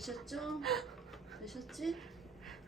되셨죠? 되셨지?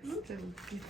진짜 웃기다.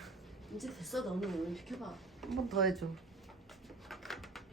이제 됐어 너는 비켜봐 한 번 더 해줘.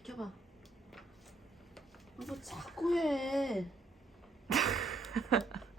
비켜봐 아, 뭐 자꾸 해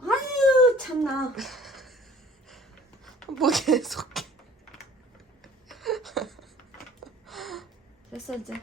아유 참나 뭐 계속 해. 됐어 이제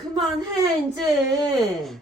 그만해 이제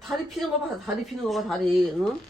다리 피는 거 봐, 다리 피는 거 봐, 다리, 응?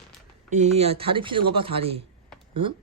이, 다리 피는 거 봐, 다리, 응?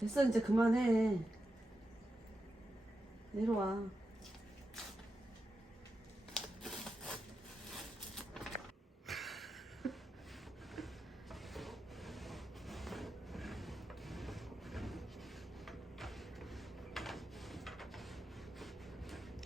됐어, 이제 그만해. 내려와.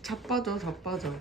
자빠져, 자빠져.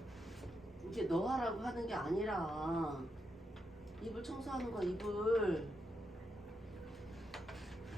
이게 너 하라고 하는 게 아니라 이불 청소하는 거 이불